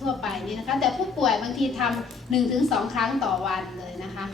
ทั่วไปนี่นะคะ แต่ผู้ป่วยบางทีทำหนึ่งถึงสองครั้งต่อวันเลยนะคะ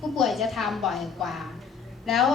ผู้ป่วยจะทำบ่อยกว่า แล้ว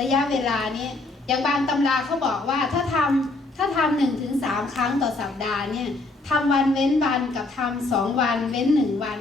ระยะเวลานี้อย่างบางตำราเขาบอกว่าถ้าทำถ้าทำหนึ่งถึงสามครั้งต่อสัปดาห์เนี่ยทำวันเว้นวันกับทำสองวันเว้นหนึ่งวัน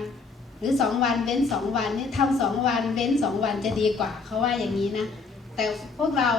หรือสองวันเว้นสองวันนี่ทำสองวันเว้นสองวันจะดีกว่าเขาว่าอย่างนี้นะ แต่พวกเรา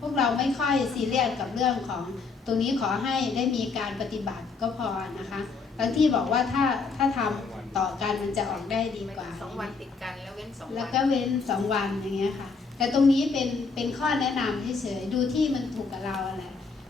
พวกเราไม่ค่อยซีเรียสกับเรื่องของตรงนี้ขอให้ได้มีการปฏิบัติก็พอนะคะ บางที่บอกว่าถ้าถ้าทำต่อกันมันจะออกได้ดีกว่า สองวันติดกันแล้วเว้นสองแล้ววันก็เว้นสองวันอย่างเงี้ยค่ะ แต่ตรงนี้เป็นเป็นข้อแนะนำเฉยๆดูที่มันถูกกับเราอะไร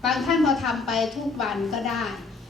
บางท่านพอทำไปทุกวันก็ได้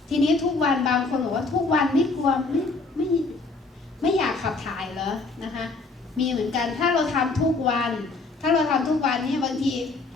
ทีนี้ทุกวันบางคนบอกว่าทุกวันไม่กลัวไม่ไม่ไม่อยากขับถ่ายเหรอนะคะ มีเหมือนกันถ้าเราทำทุกวัน ถ้าเราทำทุกวันเนี่ยบางที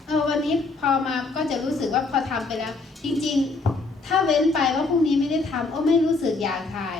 เออวันนี้พอมาก็จะรู้สึกว่าพอทำไปแล้ว จริง ๆ ถ้าเว้นไปว่าพรุ่งนี้ไม่ได้ทำโอ้ไม่รู้สึกอยากถ่าย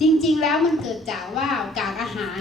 จริงๆ แล้วมันเกิดจากว่ากากอาหาร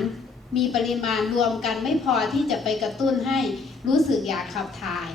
มีปริมาณรวมกันไม่พอที่จะไปกระตุ้นให้รู้สึกอยากขับถ่าย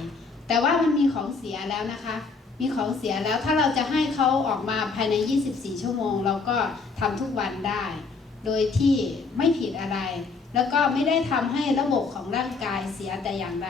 แต่ว่ามันมีของเสียแล้วนะคะ มีของเสียแล้วถ้าเราจะให้เขาออกมาภายใน 24 ชั่วโมง เราก็ทำทุกวันได้ โดยที่ไม่ผิดอะไร แล้วก็ไม่ได้ทำให้ระบบของร่างกายเสียแต่อย่างใด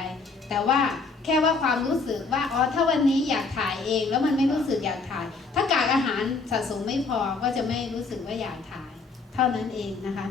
แต่ว่า แค่ว่าความรู้สึกว่าอ๋อถ้าวันนี้อยากถ่ายเอง แล้วมันไม่รู้สึกอยากถ่าย ถ้ากากอาหารสะสมไม่พอก็จะไม่รู้สึกว่าอยากถ่าย เท่านั้นเองนะคะ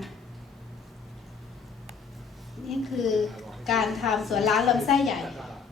นี่คือการทำสวนล้างลำไส้ใหญ่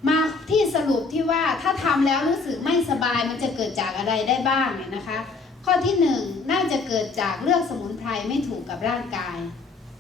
มาที่สรุปที่ว่าถ้าทำแล้วรู้สึกไม่สบายมันจะเกิดจากอะไรได้บ้างเนี่ยนะคะ ข้อที่หนึ่งน่าจะเกิดจากเลือกสมุนไพรไม่ถูกกับร่างกาย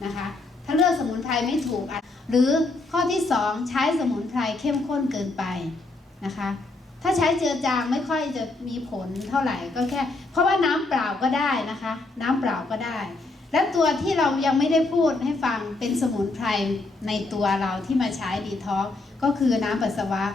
นะคะ ถ้าเลือกสมุนไพรไม่ถูกอะ หรือข้อที่สองใช้สมุนไพรเข้มข้นเกินไปนะคะ ถ้าใช้เจือจางไม่ค่อยจะมีผลเท่าไหร่ก็แค่ เพราะว่าน้ำเปล่าก็ได้นะคะ น้ำเปล่าก็ได้ และตัวที่เรายังไม่ได้พูดให้ฟังเป็นสมุนไพรในตัวเราที่มาใช้ดีท็อกก็คือน้ำปัสสาวะ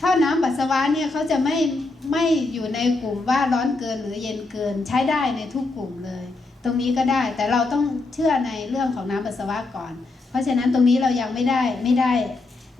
ถ้าน้ำปัสสาวะเนี่ยเขาจะไม่ไม่อยู่ในกลุ่มว่าร้อนเกินหรือเย็นเกินใช้ได้ในทุกกลุ่มเลย ตรงนี้ก็ได้แต่เราต้องเชื่อในเรื่องของน้ำปัสสาวะก่อน เพราะฉะนั้นตรงนี้เรายังไม่ได้ไม่ได้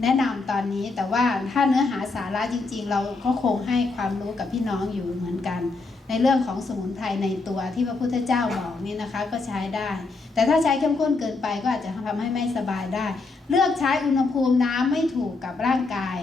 แนะนำตอนนี้แต่ว่าถ้าเนื้อหาสาระจริง ๆ เราก็คงให้ความรู้กับพี่น้องอยู่เหมือนกัน ในเรื่องของสมุนไพรในตัวที่พระพุทธเจ้าบอกนี่นะคะก็ใช้ได้ แต่ถ้าใช้เข้มข้นเกินไปก็อาจจะทำให้ไม่สบายได้ เลือกใช้อุณหภูมิน้ำไม่ถูกกับร่างกาย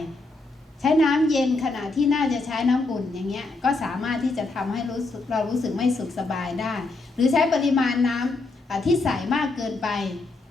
ใช้น้ำเย็นขณะที่น่าจะใช้น้ำอุ่นอย่างเงี้ยก็สามารถที่จะทำให้รู้สึกเรารู้สึกไม่สุขสบายได้ หรือใช้ปริมาณน้ำอะที่ใส่มากเกินไป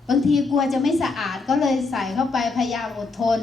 บางทีกลัวจะไม่สะอาดก็เลยใส่เข้าไปพยายามอดทน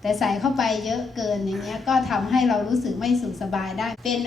แต่ใส่เข้าไปเยอะเกินอย่างเงี้ยก็ทำให้เรารู้สึกไม่สุขสบายได้ เป็น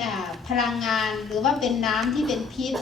พลังงานหรือว่าเป็นน้ำที่เป็นพิษ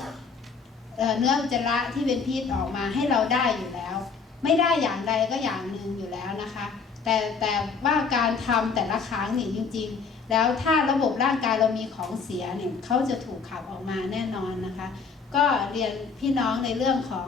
เเนื้ออุจจาระที่เป็นพิษออกมาให้เราได้อยู่แล้ว ไม่ได้อย่างใดก็อย่างหนึ่งอยู่แล้วนะคะ แต่แต่ว่าการทำแต่ละครั้งเนี่ยจริง ๆ แล้วถ้าระบบร่างกายเรามีของเสียเนี่ยเขาจะถูกขับออกมาแน่นอนนะคะ ก็เรียนพี่น้องในเรื่องของ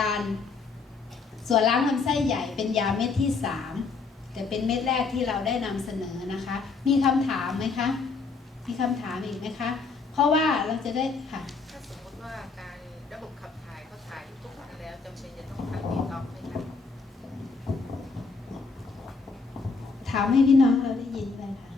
การ ส่วนล้างลำไส้ใหญ่เป็นยาเม็ดที่สามแต่เป็นเม็ดแรกที่เราได้นำเสนอนะคะ มีคำถามไหมคะ มีคำถามอีกไหมคะ เพราะว่าเราจะได้ค่ะ ถ้าสมมติว่าการระบบขับถ่ายเขาถ่ายทุกวันแล้วจำเป็นจะต้องทำดีท็อกซ์ไหมคะถามให้พี่น้องเราได้ยินเลยค่ะ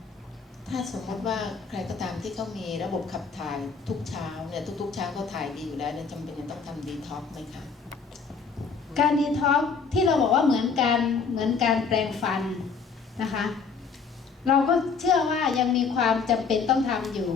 ถ้าสมมติว่าใครก็ตามที่เขามีระบบขับถ่ายทุกเช้าเนี่ยทุกๆเช้าเขาถ่ายดีอยู่แล้วเนี่ยจำเป็นจะต้องทำดีท็อกซ์ไหมคะ การดีท็อกที่เราบอกว่าเหมือนการเหมือนการแปลงฟันนะคะ เราก็เชื่อว่ายังมีความจำเป็นต้องทำอยู่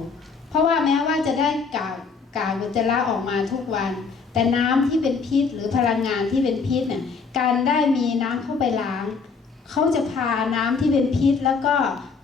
เพราะว่าแม้ว่าจะได้กากกากอุจจาระออกมาทุกวัน แต่น้ำที่เป็นพิษหรือพลังงานที่เป็นพิษเนี่ยการได้มีน้ำเข้าไปล้างเขาจะพาน้ำที่เป็นพิษ แล้วก็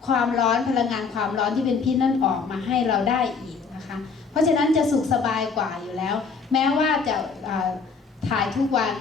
ความร้อนพลังงานความร้อนที่เป็นพิษนั่นออกมาให้เราได้อีกนะคะ เพราะฉะนั้นจะสุขสบายกว่าอยู่แล้ว แม้ว่าจะเอ่อ ถ่ายทุกวัน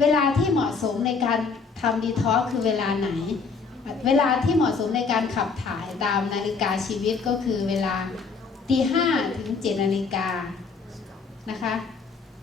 เวลาที่เหมาะสมในการทำดีท็อกซ์คือเวลาไหน เวลาที่เหมาะสมในการขับถ่ายตามนาฬิกาชีวิตก็คือเวลาตีห้าถึงเจ็ดนาฬิกานะคะ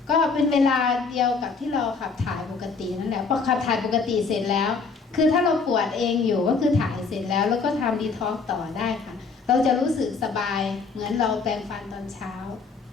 ก็เป็นเวลาเดียวกับที่เราขับถ่ายปกตินั่นแหละพอขับถ่ายปกติเสร็จแล้ว คือถ้าเราปวดเองอยู่ก็คือถ่ายเสร็จแล้ว แล้วก็ทำดีท็อกซ์ต่อได้ค่ะ เราจะรู้สึกสบายเหมือนเราแปรงฟันตอนเช้า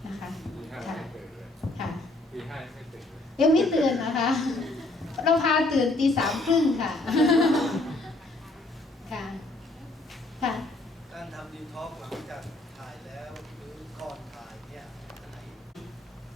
นะคะตีห้าไม่ตื่นเลยค่ะ ยยังไม่ตื่นนะคะ เราพาตื่นตีสามครึ่งค่ะ ค่ะ ค่ะ การทำดีท็อกซ์หลังจากถ่ายแล้วหรือก่อนถ่ายเนี่ยอันไหน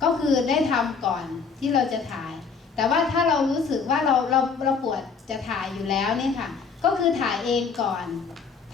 ก็คือได้ทำก่อนที่เราจะถ่าย แต่ว่าถ้าเรารู้สึกว่าเราเราเราปวดจะถ่ายอยู่แล้วเนี่ยค่ะ ก็คือถ่ายเองก่อน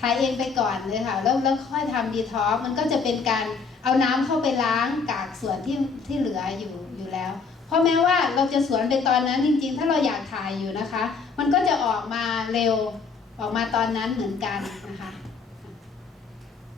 ถ่ายเองไปก่อนเลยค่ะ แล้วแล้วค่อยทำดีท็อกมันก็จะเป็นการเอาน้ำเข้าไปล้างกากส่วนที่ที่เหลืออยู่อยู่แล้ว เพราะแม้ว่าเราจะสวนไปตอนนั้นจริง ๆ ถ้าเราอยากถ่ายอยู่นะคะ มันก็จะออกมาเร็วออกมาตอนนั้นเหมือนกันนะคะ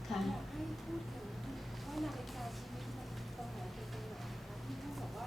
ค่ะอยากให้พูดถึงว่านาฬิกาชีวิตมันตรงไหนเป็นตรงไหนคะที่ท่านบอกว่า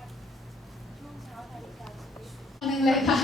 ช่วงเช้านาฬิกาชีวิตหนึ่งเลยค่ะ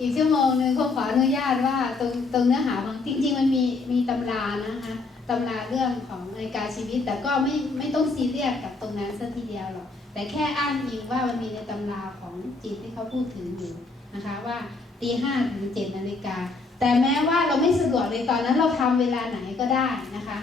อีกชั่วโมงหนึ่งก็ขออนุญาตว่าตรงตรงเนื้อหาของจริง ๆ มันมีมีตำรานะคะตำราเรื่องของนาฬิกาชีวิต แต่ก็ไม่ไม่ต้องซีเรียสกับตรงนั้นซะทีเดียวหรอก แต่แค่อ้างอิงว่ามันมีในตำราของจีนที่เขาพูดถึงอยู่นะคะว่าตีห้าถึงเจ็ดนาฬิกา แต่แม้ว่าเราไม่สะดวกในตอนนั้นเราทำเวลาไหนก็ได้นะคะ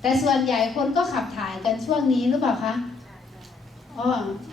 แต่ส่วนใหญ่คนก็ขับถ่ายกันช่วงนี้หรือเปล่าคะอ๋อ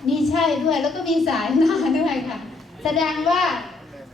มีใช่ด้วยแล้วก็มีสายหน้าด้วยค่ะ แสดงว่า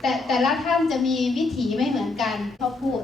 แต่แต่ละท่านจะมีวิถีไม่เหมือนกันเขาพูด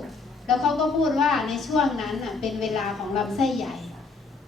แล้วเขาก็พูดว่าในช่วงนั้นเป็นเวลาของลำไส้ใหญ่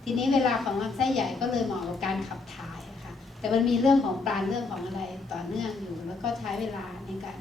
ทีนี้เวลาของลำไส้ใหญ่ก็เลยเหมาะกับการขับถ่ายค่ะแต่มันมีเรื่องของปราณเรื่องของอะไรต่อเนื่องอยู่ แล้วก็ใช้เวลาในการ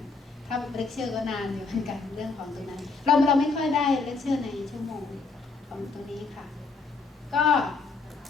ถ้าเลคเชอร์ก็นานอยู่เหมือนกันเรื่องของตรงนั้น เราเราไม่ค่อยได้เลคเชอร์ในชั่วโมงของตรงนี้ค่ะ ก็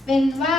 เป็นว่า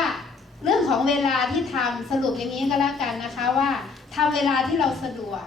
เรื่องของเวลาที่ทำสรุปอย่างนี้ก็แล้วกันนะคะว่าทำเวลาที่เราสะดวก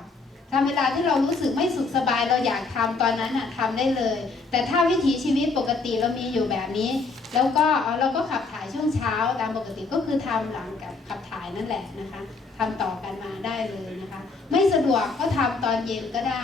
ทำเวลาที่เรารู้สึกไม่สุขสบายเราอยากทำตอนนั้นน่ะทำได้เลย แต่ถ้าวิถีชีวิตปกติเรามีอยู่แบบนี้ แล้วก็เราก็ขับถ่ายช่วงเช้าตามปกติก็คือทำหลังกับขับถ่ายนั่นแหละนะคะทำต่อกันมาได้เลยนะคะ ไม่สะดวกก็ทำตอนเย็นก็ได้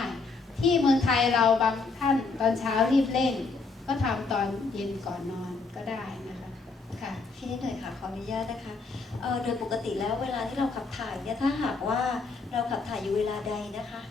ที่เมืองไทยเราบางท่านตอนเช้ารีบเร่ง ก็ทำตอนเย็นก่อนนอนก็ได้นะคะ ค่ะที่นี่หน่อยค่ะขออนุญาตนะคะเอ่อโดยปกติแล้วเวลาที่เราขับถ่ายเนี่ยถ้าหากว่าเราขับถ่ายอยู่เวลาใดนะคะ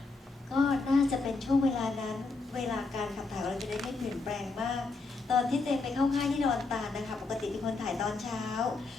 ก็น่าจะเป็นช่วงเวลานั้น เวลาการขับถ่ายของเราจะได้ไม่เปลี่ยนแปลงมาก ตอนที่เตงไปเข้าค่ายที่ดอนตาลนะคะ ปกติเป็นคนถ่ายตอนเช้า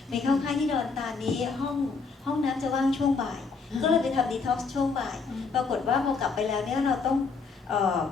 ไปเข้าค่ายที่ดอนตาลนี้ห้องห้องน้ำจะว่างช่วงบ่าย ก็เลยไปทำดีท็อกซ์ช่วงบ่ายอืมปรากฏว่าพอกลับไปแล้วเนี่ยเราต้องเอ่อ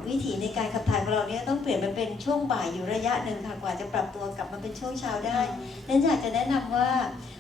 วิถีในการขับถ่ายของเราเนี่ยต้องเปลี่ยนมาเป็นช่วงบ่ายอยู่ระยะหนึ่งค่ะกว่าจะปรับตัวกลับมาเป็นช่วงเช้าได้ดังนั้นอยากจะแนะนำว่า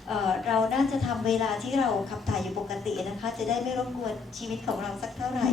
เอ่อเราน่าจะทำเวลาที่เราขับถ่ายอยู่ปกตินะคะ จะได้ไม่รบกวนชีวิตของเราสักเท่าไหร่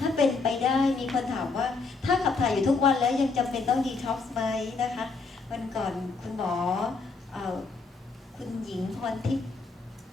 ถ้าเป็นไปได้มีคนถามว่า ถ้าขับถ่ายอยู่ทุกวันแล้วยังจำเป็นต้องดีท็อกซ์ไหมนะคะวันก่อนคุณหมอเอ่อคุณหญิงพรทิพย์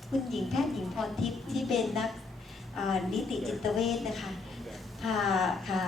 คุณหญิงแพทย์หญิงพรทิพย์ที่เป็นนักเอ่อนิติจิตเวชนะคะ ผ่าค่ะ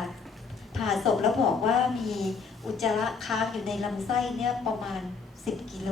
ผ่าศพแล้วบอกว่ามีอุจจาระค้างอยู่ในลำไส้เนี่ยประมาณ 10 กิโล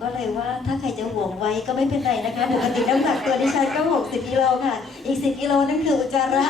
ก็เลยว่าถ้าใครจะห่วงไว้ก็ไม่เป็นไรนะคะปกติน้ำหนักตัวดิฉันก็ 60กิโลค่ะ อีก 10กิโลนั่นคืออุจจาระ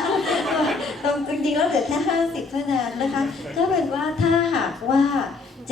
ตรงจริงๆแล้วเหลือแค่ 50 เท่านั้นนะคะ ก็เป็นว่าถ้าหากว่า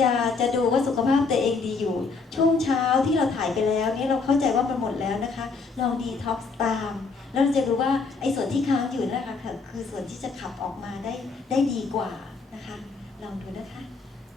จะจะดูว่าสุขภาพตัวเองดีอยู่ ช่วงเช้าที่เราถ่ายไปแล้วนี่เราเข้าใจว่ามันหมดแล้วนะคะ ลองดีท็อกซ์ตาม แล้วเราจะรู้ว่าไอ้ส่วนที่ค้างอยู่นั่นแหละค่ะคือส่วนที่จะขับออกมาได้ได้ดีกว่านะคะลองดูนะคะ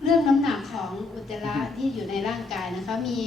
เรื่องน้ำหนักของอุจจาระที่อยู่ในร่างกายนะคะมี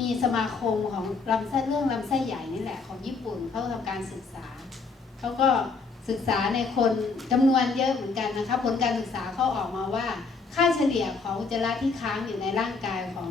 มีสมาคมของลำไส้เรื่องลำไส้ใหญ่นี่แหละของญี่ปุ่นเขาทำการศึกษาเขาก็ศึกษาในคนจำนวนเยอะเหมือนกันนะคะผลการศึกษาเขาออกมาว่า ค่าเฉลี่ยของอุจจาระที่ค้างอยู่ในร่างกายของ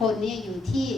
คนเนี่ยอยู่ที่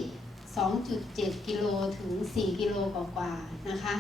2.7 กิโลถึง 4 กิโลกว่าๆนะคะ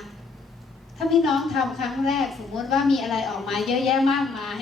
ถ้าพี่น้องทำครั้งแรกสมมติว่ามีอะไรออกมาเยอะแยะมากมาย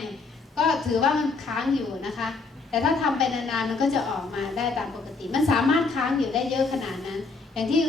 ก็ถือว่ามันค้างอยู่นะคะ แต่ถ้าทำไปนานๆมันก็จะออกมาได้ตามปกติ มันสามารถค้างอยู่ได้เยอะขนาดนั้น อย่างที่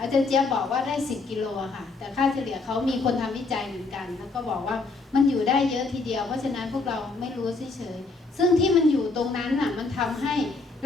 อาจารย์เจี๊ยบบอกว่าได้ 10 กิโลค่ะ แต่ค่าเฉลี่ยเขามีคนทำวิจัยเหมือนกัน แล้วก็บอกว่ามันอยู่ได้เยอะทีเดียว เพราะฉะนั้นพวกเราไม่รู้เฉยๆซึ่งที่มันอยู่ตรงนั้นน่ะมันทำให้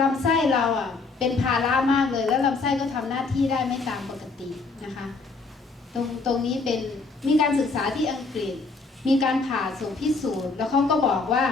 ลำไส้เราอะเป็นภาระมากเลย แล้วลำไส้ก็ทำหน้าที่ได้ไม่ตามปกตินะคะ รงตรงนี้เป็นมีการศึกษาที่อังกฤษ มีการผ่าส่งพิสูจน์ แล้วเขาก็บอกว่า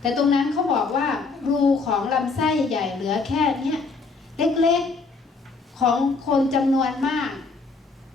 แต่ตรงนั้นเขาบอกว่ารูของลำไส้ใหญ่เหลือแค่เนี้ยเล็กๆของคนจำนวนมาก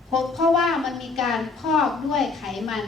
เพราะเพราะว่ามันมีการพอกด้วยไขมัน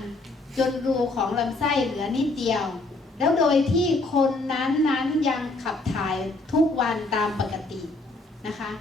จนรูของลำไส้เหลือนิดเดียว แล้วโดยที่คนนั้นนั้นยังขับถ่ายทุกวันตามปกตินะคะ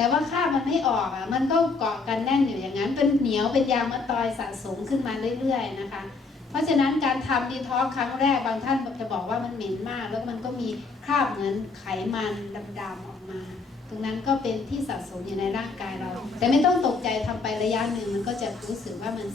แต่ว่าค่ามันไม่ออกอะมันก็เกาะกันแน่นอยู่อย่างนั้น เป็นเหนียวเป็นยางมะตอยสะสมขึ้นมาเรื่อย ๆ นะคะ เพราะฉะนั้นการทำดีท็อกครั้งแรกบางท่านจะบอกว่ามันเหม็นมาก แล้วมันก็มีคราบเหมือนไขมันดำๆออกมา ตรงนั้นก็เป็นที่สะสมอยู่ในร่างกายเรา แต่ไม่ต้องตกใจทำไประยะหนึ่งมันก็จะรู้สึกว่ามัน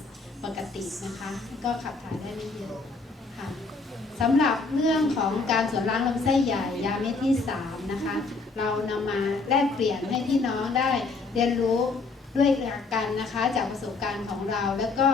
ปกตินะคะ ก็ขับถ่ายได้ไม่เยอะค่ะสำหรับเรื่องของการสวนล้างลำไส้ใหญ่ยาเม็ดที่3นะคะ เรานำมาแลกเปลี่ยนให้พี่น้องได้เรียนรู้ด้วยกันนะคะ จากประสบการณ์ของเราแล้วก็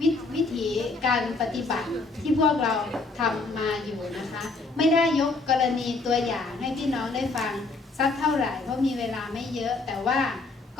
วิวิธีการปฏิบัติที่พวกเราทำมาอยู่นะคะ ไม่ได้ยกกรณีตัวอย่างให้พี่น้องได้ฟังสักเท่าไหร่เพราะมีเวลาไม่เยอะ แต่ว่า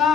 ก็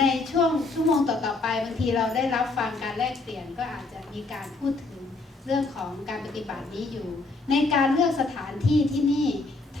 ในช่วงชั่วโมงต่อๆไปบางทีเราได้รับฟังการแลกเปลี่ยนก็อาจจะมีการพูดถึงเรื่องของการปฏิบัตินี้อยู่ ในการเลือกสถานที่ที่นี่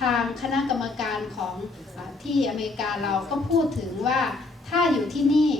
ทางคณะกรรมการของอที่อเมริกาเราก็พูดถึงว่าถ้าอยู่ที่นี่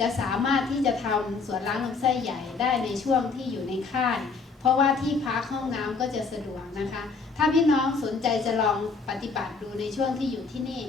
จะสามารถที่จะทำสวนล้างลำไส้ใหญ่ได้ในช่วงที่อยู่ในค่าย เพราะว่าที่พักห้องน้ำก็จะสะดวกนะคะ ถ้าพี่น้องสนใจจะลองปฏิบัติดูในช่วงที่อยู่ที่นี่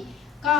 ก็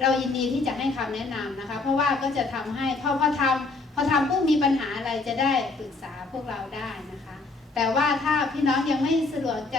เรายินดีที่จะให้คำแนะนำนะคะ เพราะว่าก็จะทำให้พอพอทำพอทำปุ๊บมีปัญหาอะไรจะได้ปรึกษาพวกเราได้นะคะ แต่ว่าถ้าพี่น้องยังไม่สะดวกใจ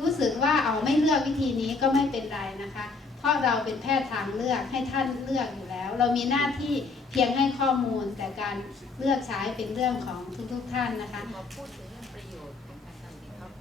รู้สึกว่าเอาไม่เลือกวิธีนี้ก็ไม่เป็นไรนะคะ เพราะเราเป็นแพทย์ทางเลือกให้ท่านเลือกอยู่แล้ว เรามีหน้าที่เพียงให้ข้อมูลแต่การเลือกใช้เป็นเรื่องของทุกๆท่านนะคะพูดถึงประโยชน์ของการทำดีท็อกป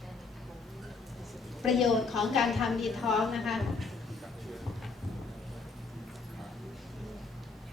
ได้ไหมคะประโยชน์ของการทำดีท้องนะคะ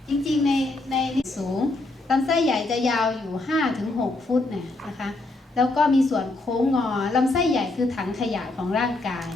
จริงๆในในสูงลำไส้ใหญ่จะยาวอยู่ 5-6 ฟุตเนี่ยนะคะ แล้วก็มีส่วนโค้งงอลำไส้ใหญ่คือถังขยะของร่างกาย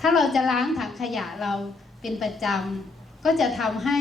ถ้าเราจะล้างถังขยะเราเป็นประจำก็จะทำให้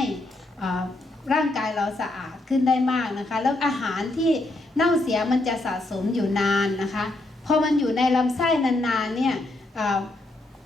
ร่างกายเราสะอาดขึ้นได้มากนะคะ แล้วอาหารที่เน่าเสียมันจะสะสมอยู่นานนะคะพอมันอยู่ในลำไส้นานๆเนี่ย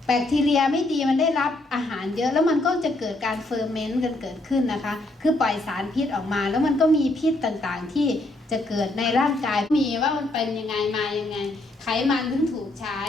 แบคทีเรียไม่ดีมันได้รับอาหารเยอะแล้วมันก็จะเกิดการเฟอร์เมนต์กันเกิดขึ้นนะคะ คือปล่อยสารพิษออกมา แล้วมันก็มีพิษต่างๆที่ จะเกิดในร่างกายมีว่ามันเป็นยังไงมายังไง ไขมันถึงถูกใช้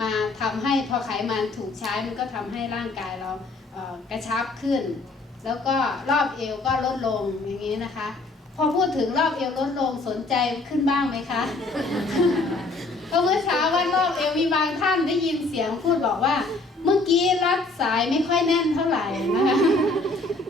มาทำให้พอไขมันถูกใช้มันก็ทำให้ร่างกายเรากระชับขึ้น แล้วก็รอบเอวก็ลดลงอย่างนี้นะคะ พอพูดถึงรอบเอวลดลงสนใจขึ้นบ้างไหมคะเพราะเมื่อเช้าว่ารอบเอวมีบางท่านได้ยินเสียงพูดบอกว่า เมื่อกี้รัดสายไม่ค่อยแน่นเท่าไหร่นะคะ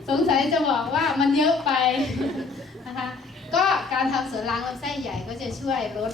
สงสัยจะบอกว่ามันเยอะไป ก็การทำสริมล้างลำไส้ใหญ่ก็จะช่วยลด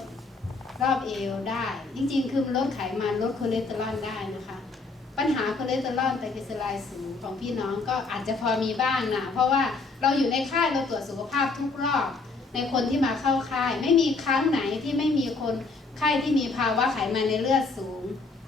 รอบเอวได้ จริงๆ คือมันลดไขมันลดคอเลสเตอรอลได้นะคะ ปัญหาคอเลสเตอรอลไตรกลีเซอไรด์สูงของพี่น้องก็อาจจะพอมีบ้างนะเพราะว่าเราอยู่ในค่ายเราตรวจสุขภาพทุกรอบ ในคนที่มาเข้าค่าย ไม่มีครั้งไหนที่ไม่มีคนไข้ที่มีภาวะไขมันในเลือดสูง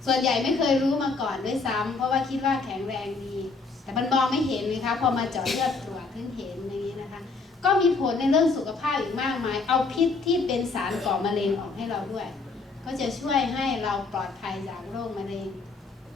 ส่วนใหญ่ไม่เคยรู้มาก่อนด้วยซ้ำเพราะว่าคิดว่าแข็งแรงดี แต่มันมองไม่เห็นนะคะพอมาเจาะเลือดตรวจถึงเห็นอย่างนี้น ก็มีผลในเรื่องสุขภาพอีกมากมาย เอาพิษที่เป็นสารก่อมะเร็งออกให้เราด้วย ก็จะช่วยให้เราปลอดภัยจากโรคมะเร็ง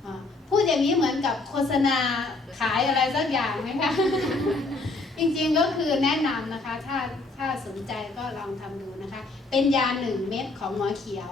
อ่าพูดอย่างนี้เหมือนกับโฆษณาขายอะไรสักอย่างไหมคะจริงๆก็คือแนะนำนะคะ ถ้าถ้าสนใจก็ลองทำดูนะคะ เป็นยาหนึ่งเม็ดของหมอเขียว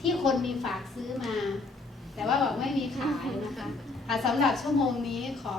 ที่คนมีฝากซื้อมา แต่ว่าบอกไม่มีขายนะคะะสำหรับชั่วโมงนี้ขอ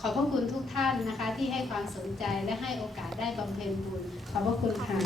ขอบพระคุณทุกท่านนะคะ ที่ให้ความสนใจและให้โอกาสได้บำเพ็ญบุญ ขอบพระคุณค่ะ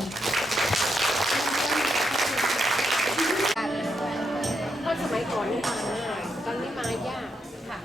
ก็สมัยก่อนนี่มาง่ายตอนนี้มายากค่ะ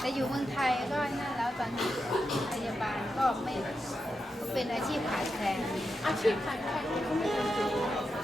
แต่อยู่เมืองไทยก็นั่นแล้วตอนนี้พยาบาลก็ไม่ก็เป็นอาชีพขายแพงอาชีพขายแพทย์เขาไม่บรรจุเหมือนจะไม่บรรจุ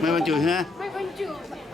ไม่บรรจุใช่ไหมไม่บรรจุ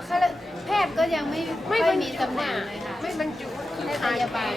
ข้าราแพทย์ก็ยังไม่ไม่ไม่บรรมีจุตำแหน่งเลยค่ะไม่บรรจุให้พยาบาล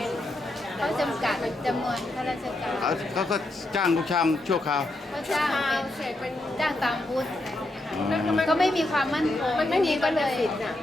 เขาจำกัดจำนวนข้าราชการเขาเขาก็จ้างลูกช่างชั่วคราวเขาจ้างทาเป็งนเสร็จเป็นจ้างตามวุฒิอะไรอย่างเงี้ยค่ะอ๋อแล้วทำไมก็ไม่มีความมั่นคงมันไม่มีก็ก็เลเลยยน่ะ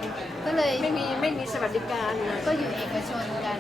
ก็เลยไม่มีไม่มีสวัสดิการนะก็อยู่เอกชนกัน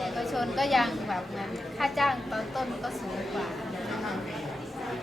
เอกชนก็ยังแบบเหมือนค่าจ้างตอนต้นก็สูงกว่า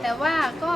แต่ว่าก็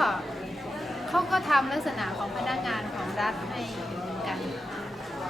เขาก็ทำลักษณะของพนักงานของรัฐให้อยู่เหมือนกัน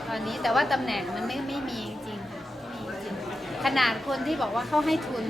ตอนนี้แต่ว่าตำแหน่งมันไม่ไม่มีจริงๆไม่มีจริงขนาดคนที่บอกว่าเขาให้ทุน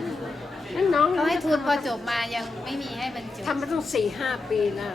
นั่นน้องเขาให้ทุนพอจบมายังไม่มีให้บรรจุทำมาตั้งสี่ห้าปีน่ะ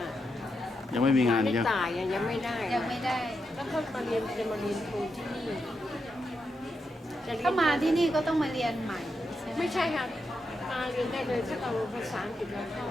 ยังไม่มีงานไม่ยังตายอะยังไม่ได้ยังไม่ได้ แล้วเขามาเรียนจะมาเรียนโทที่นี่จะรียนถ้ามาที่นี่ก็ต้องมาเรียนใหม่ใช่ไหมไม่ใช่ค่ะมาเรียนได้เลยถ้าเราภาษาอังกฤษเราเข้า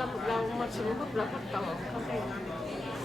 เราเรามาสมมติเราก็ต่อเขาได้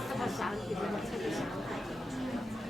ถ้าภาาษาอังกฤษมันไม่ใช่ภาษาไทย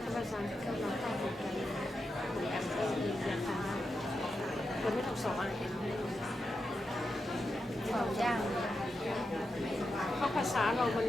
ถ้าภาษาอังกฤษเราเข้าใจกันเหมือนกันก็อยากทำได้เราไม่ต้องสอนเองสอบยากเพราะภาษาเรามัน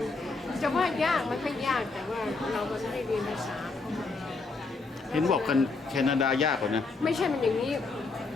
จะว่ายากมันไม่ยากแต่ว่าเรามันไม่ได้เรียนภาษาเห็นบอกกันแคนาดายากกว่านะ ไม่ใช่มันอย่างนี้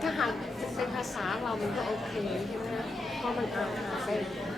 ถ้าหากมันเป็นภาษาเรามันก็โอเคใช่ไหมเพราะมันอ่านไป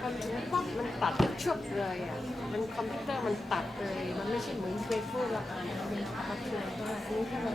พอถึงปั๊บมันตัดชุบเลยอะ มันคอมพิวเตอร์มันตัดเลย มันไม่ใช่เหมือนเฟซบุ๊กเราอ่านมันตัดเลยเพราะว่าอันนี้ถ้าเรา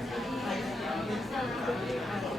อ่าน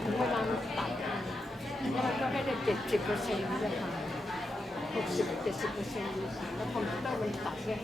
ถึงเวลามันตัดแล้วมันก็ให้ได้เจ็ดสิบเปอร์เซ็นต์เลยค่ะหกสิบเจ็ดสิบเปอร์เซ็นต์แล้วคอมพิวเตอร์มันตัดเนี่ย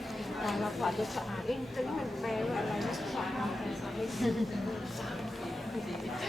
เรากว่าจะสะอาดเองตรงมันแปลว่าอะไรไม่ทราบไม่ทราบ